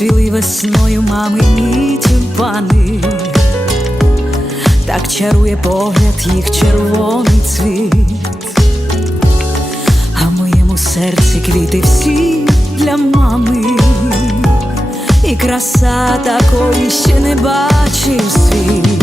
Розцвіли весною мамині тюльпани, так чарує погляд їх червоний цвіт, а в моєму серці квіти всі для мами, і краса такої ще не бачив світ.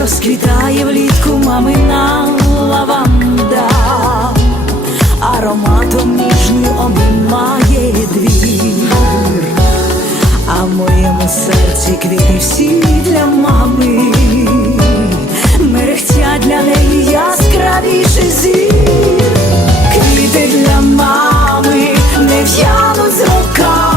Розквітає влітку мамина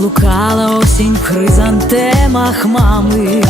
Заблукала осінь в хризантемах мами,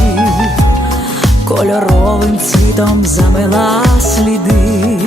кольоровим цвітом замила сліди,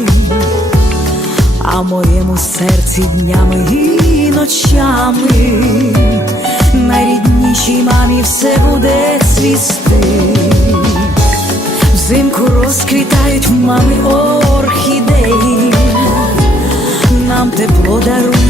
а моєму серці днями і ночами найріднішій мамі все буде цвісти. Взимку розквітають в мами орхідеї, нам тепло дарує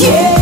Yeah.